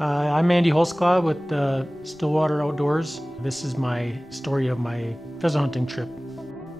Uh, I'm Andy Holsclaw with uh, Stillwater Outdoors. This is my story of my pheasant hunting trip.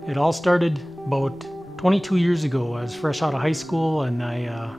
It all started about 22 years ago. I was fresh out of high school and I, uh,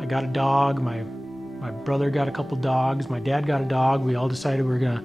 I got a dog. My, my brother got a couple dogs. My dad got a dog. We all decided we were gonna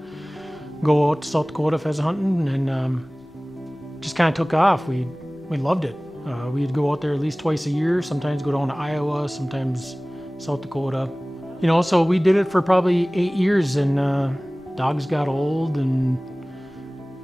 go out to South Dakota pheasant hunting and um, just kind of took off. We, we loved it. Uh, we'd go out there at least twice a year, sometimes go down to Iowa, sometimes South Dakota. You know, so we did it for probably eight years, and uh, dogs got old, and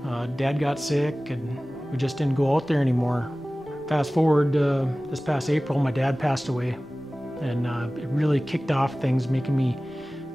uh, dad got sick, and we just didn't go out there anymore. Fast forward uh, this past April, my dad passed away, and uh, it really kicked off things, making me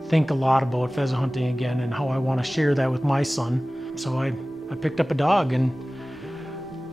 think a lot about pheasant hunting again and how I want to share that with my son. So I, I picked up a dog, and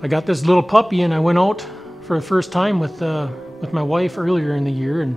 I got this little puppy, and I went out for the first time with uh, with my wife earlier in the year, and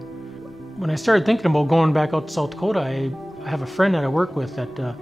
when I started thinking about going back out to South Dakota, I, I have a friend that I work with that uh,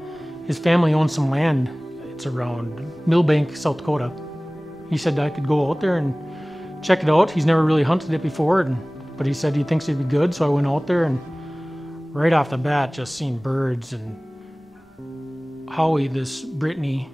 his family owns some land. It's around Milbank, South Dakota. He said I could go out there and check it out. He's never really hunted it before, and, but he said he thinks it'd be good. So I went out there and right off the bat, just seeing birds and Howie, this Brittany,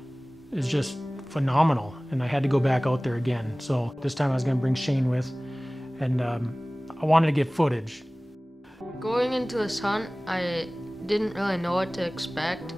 is just phenomenal. And I had to go back out there again. So this time I was going to bring Shane with, and um, I wanted to get footage. Going into this hunt, I didn't really know what to expect,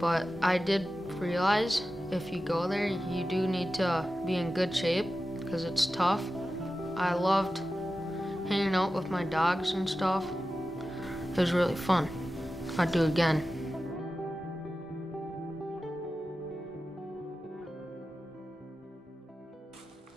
but I did realize if you go there, you do need to be in good shape because it's tough. I loved hanging out with my dogs and stuff. It was really fun. I'd do it again.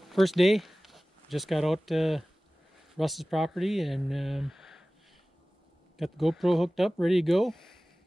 First day, just got out to Russ's property and um, got the GoPro hooked up, ready to go.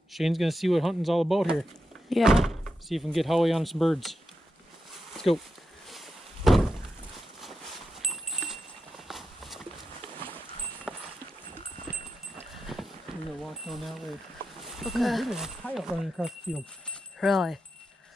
Shane's gonna see what hunting's all about here. Yeah. See if we can get Howie on some birds. Let's go. We're gonna walk down that way. Okay. Look at that coyote running across the field. Really?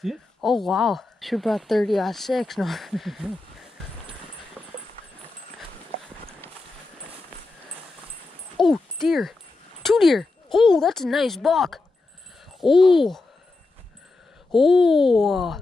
See it? Oh wow. Should brought 30 on six. No. oh deer. Two deer. Oh, that's a nice buck. Oh. Oh.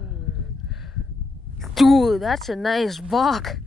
Dude, that's a nice buck.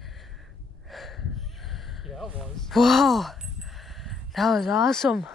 Yeah, it was. Wow. That was awesome.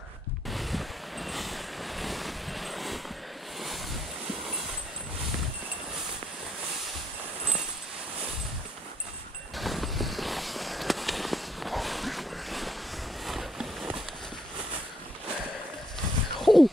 Oh.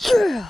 Yeah.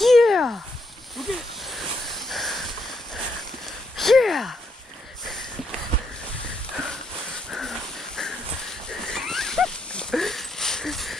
Yeah. Yeah.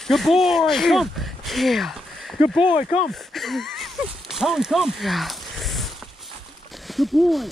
Good come. Yeah. Good boy, come. Howie, come. Yeah. Good boy.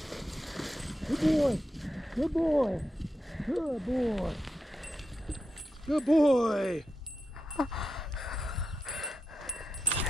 Good boy. Good boy. Good boy. Good boy.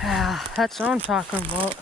Yeah, that's what I'm talking about.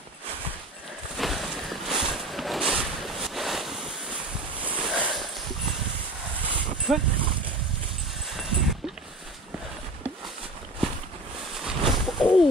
What?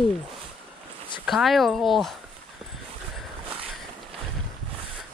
Oh, it's a coyote hole.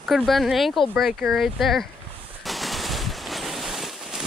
Could have been an ankle breaker right there.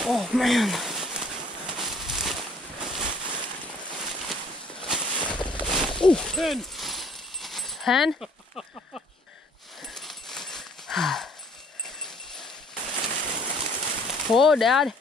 Oh man. Oh. Hen? Hen? Whoa, Dad.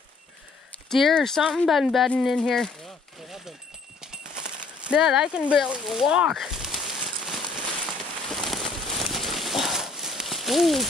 Deer or something been bedding in here. Yeah, they have been. Dad, I can barely walk. Ooh.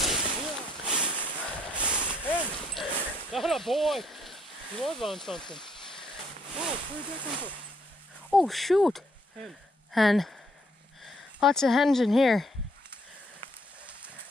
Not a boy. He was on something. Oh, where'd that come from? Oh, shoot. Hen. Hen. Lots of hens in here.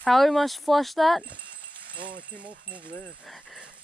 Howie must flush that. Oh, it came out from over there.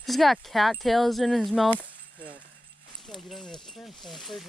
He's got cattails in his mouth. Yeah. I'll get under this fence. I'm afraid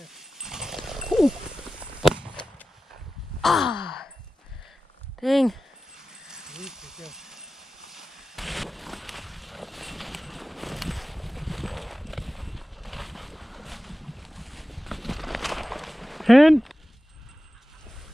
Ah! Dang. Hen,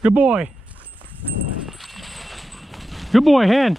good boy. Good boy, Hen.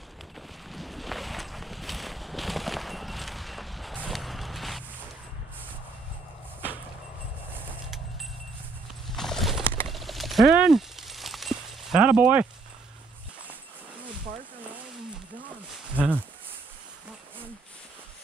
That a boy. Yeah.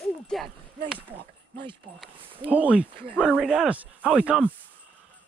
Oh, Dad, nice buck, nice buck. Holy, crap. running right at us. Howie, come?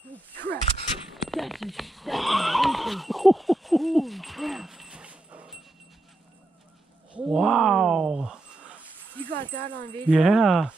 Oh, crap. That's a, that's. Holy crap. Holy- Wow. You got that on video? Yeah.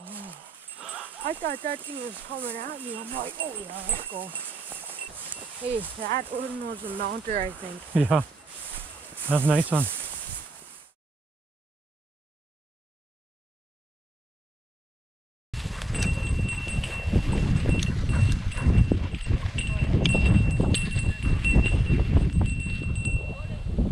Oh. I thought that thing was coming at me. I'm like, oh yeah, let's go. Hey, that one was a mounter, I think. Yeah. That's a nice one.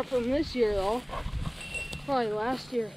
Not from this year though. Probably last year.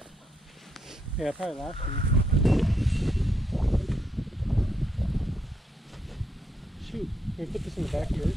Yeah, probably last year. Shoot, can we put this in the back of yours?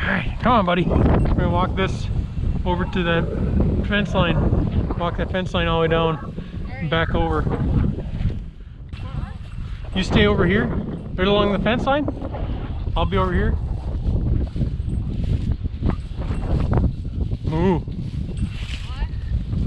Alright, come on, buddy. We're gonna walk this over to that fence line. Walk that fence line all the way down and back over. You stay over here, right along the fence line. I'll be over here. Moo.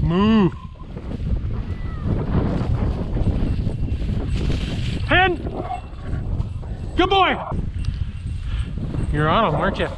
Moo. Hen. Good boy. You're on him, aren't you?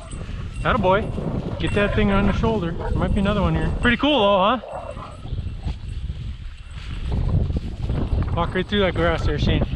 That a boy. Get that thing on the shoulder. There might be another one here. Pretty cool though, huh? Walk right through that grass there, Shane.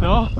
No?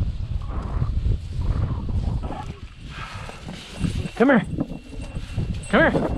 Come here. Come here.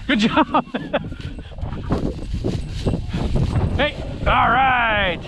Good job. hey, all right.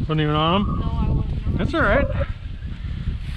Wasn't even on him? No, I wouldn't. That's all right.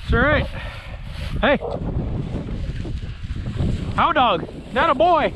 It's all right. Hey. How dog? That a boy.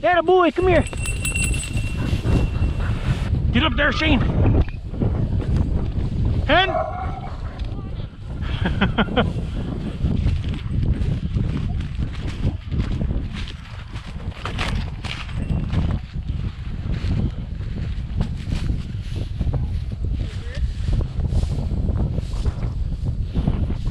That a boy. Come here. Get up there, Shane. Hen. Hen.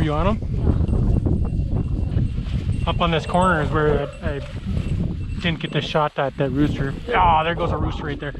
Were you on him? Up on this corner is where I, I didn't get the shot at that rooster. Ah, there goes a rooster right there.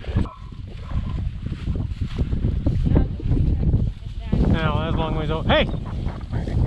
No, that's a long ways out. Hey!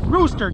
Rooster!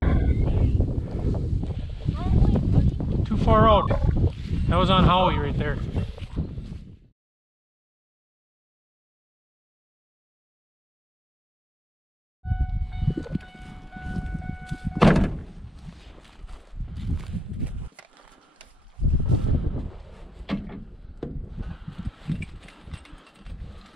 Too far out. That was on Howie right there.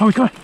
Oh, we got it.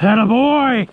A boy.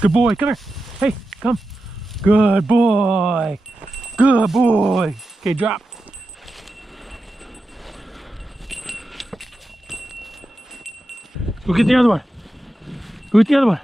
Good boy, come here. Hey, come. Good boy. Good boy. Okay, drop. Go get the other one. Go get the other one.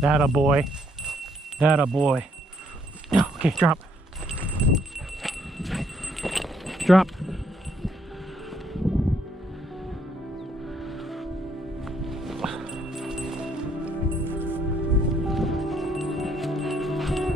That a boy. That a boy. Okay, drop. Drop.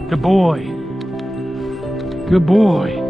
Good boy. Good boy.